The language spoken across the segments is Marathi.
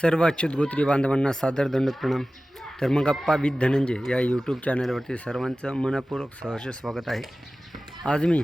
सर्व अच्युत गोत्री बांधवांना सादर दंडोत प्रणाम. तर मग अप्पा विथ धनंजय या यूट्यूब चॅनलवरती सर्वांचं मनपूर्वक सहर्ष स्वागत आहे. आज मी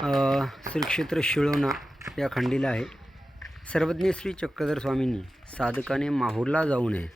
अ, श्री क्षेत्र या खंडीला आहे. सर्वज्ञ श्री चक्रधर स्वामींनी साधकाने माहूरला जाऊ नये.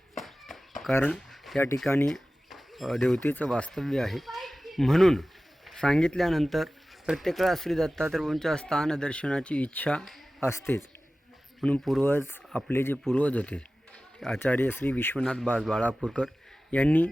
कारण त्या ठिकाणी देवतेचं वास्तव्य आहे. म्हणून सांगितल्यानंतर प्रत्येकाला श्री दत्तात्रयांच्या स्थान दर्शनाची इच्छा असतेच. म्हणून पूर्वज आपले जे पूर्वज होते आचार्य श्री विश्वनाथ बास बाळापूरकर यांनी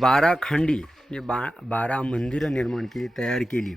बारा खांडी म्हणजे बा बारा मंदिरं निर्माण केली तयार केली.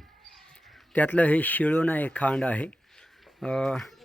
त्यातलं हे शिळोणा एक खांड आहे.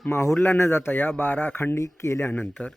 माहूरला न जाता या बारा खांडी केल्यानंतर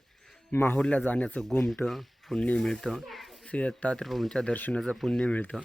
माहूरला जाण्याचं गोमटं पुण्य मिळतं. श्री दत्तात्रयांच्या दर्शनाचं पुण्य मिळतं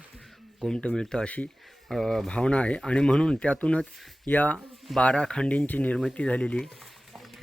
गोमटं मिळतं अशी भावना आहे. आणि म्हणून त्यातूनच या बारा खांडींची निर्मिती झालेली आहे.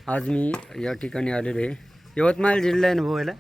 आज मी या ठिकाणी आलेलो आहे. यवतमाळ जिल्हा आहे अनुभवायला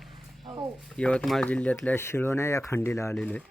यवतमाळ जिल्ह्यातल्या शिळोणा या खंडीला आलेलो आहे.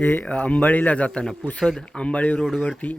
हे अ, अंबाळीला जाताना पुसद अंबाळी रोडवरती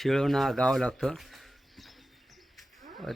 शिळोणा गाव लागतं.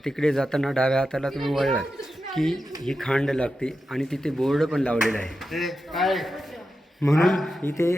तिकडे जाताना डाव्या हाताला तुम्ही वळलात की ही खांड लागते आणि तिथे बोर्ड पण लावलेला आहे. म्हणून इथे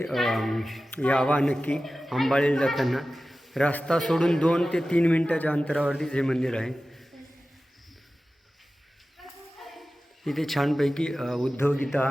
यावा नक्की अंबाळीला जाताना रस्ता सोडून दोन ते तीन मिनटाच्या अंतरावरतीच हे मंदिर आहे इथे छानपैकी उद्धव गीता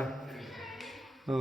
अ,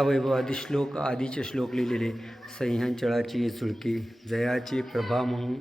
वैभव आदी श्लोक आदीचे श्लोक लिहिलेले सह्यांचळाची चुळकी जयाची प्रभा म्हणून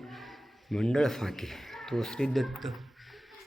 मंडळ फाके. तो श्री दत्त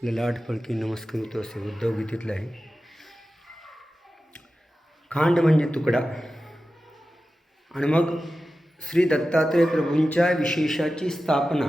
ललाट फळकी नमस्कृत असे उद्धव गीतेतलं आहे. खांड म्हणजे तुकडा. आणि मग श्री दत्तात्रय प्रभूंच्या विशेषाची स्थापना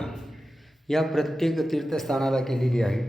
या प्रत्येक तीर्थस्थानाला केलेली आहे.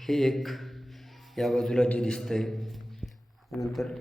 हे एक या बाजूला जे आहे नंतर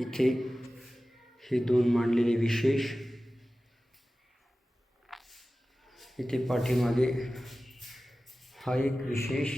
इथे हे दोन मांडलेले विशेष. इथे पाठीमागे हा एक विशेष.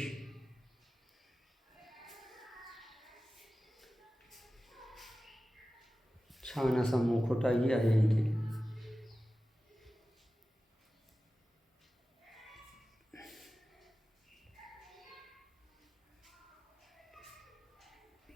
छान असा मुखोटाही आहे इथे.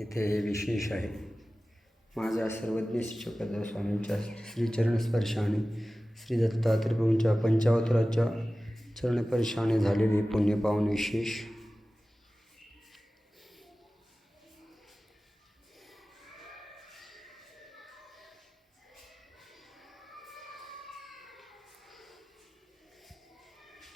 इथे हे विशेष आहे. माझ्या सर्वज्ञ शिक्षकदा स्वामींच्या श्रीचरण स्पर्शाने श्री दत्तात्रय पंचावतराच्या पंचावताराच्या चरणस्पर्शाने झालेले पुण्यपावन विशेष.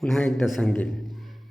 पुन्हा एकदा सांगेन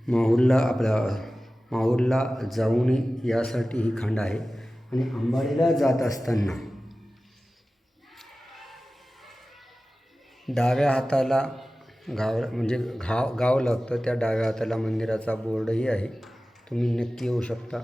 माहुल्ला आपला माहूरला जाऊ नये यासाठी ही खांड आहे. आणि अंबाडीला जात असताना डाव्या हाताला गाव म्हणजे घाव गाव लागतं. त्या डाव्या हाताला मंदिराचा बोर्डही आहे. तुम्ही नक्की येऊ शकता.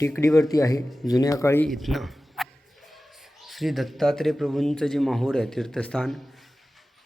टेकडीवरती आहे. जुन्या काळी इथनं श्री दत्तात्रय प्रभूंचं जे माहूर आहे तीर्थस्थान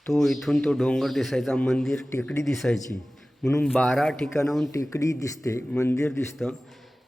तो इथून तो डोंगर दिसायचा. मंदिर टेकडी दिसायची. म्हणून बारा ठिकाणाहून टेकडी दिसते मंदिर दिसतं.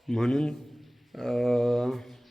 म्हणून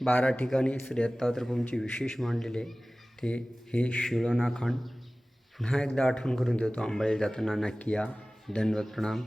बारा ठिकाणी श्री दत्तात्रय विशेष मांडलेले ते हे शिळोनाखंड. पुन्हा एकदा आठवण करून देतो आंबाळी जाताना नक्की या दंडवत प्रणाम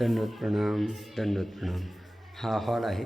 दंडवत प्रणाम दंडवत प्रणाम. हा हॉल आहे.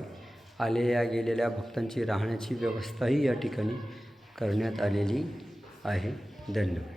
आलेल्या गेलेल्या भक्तांची राहण्याची व्यवस्थाही या ठिकाणी करण्यात आलेली आहे. धन्यवाद.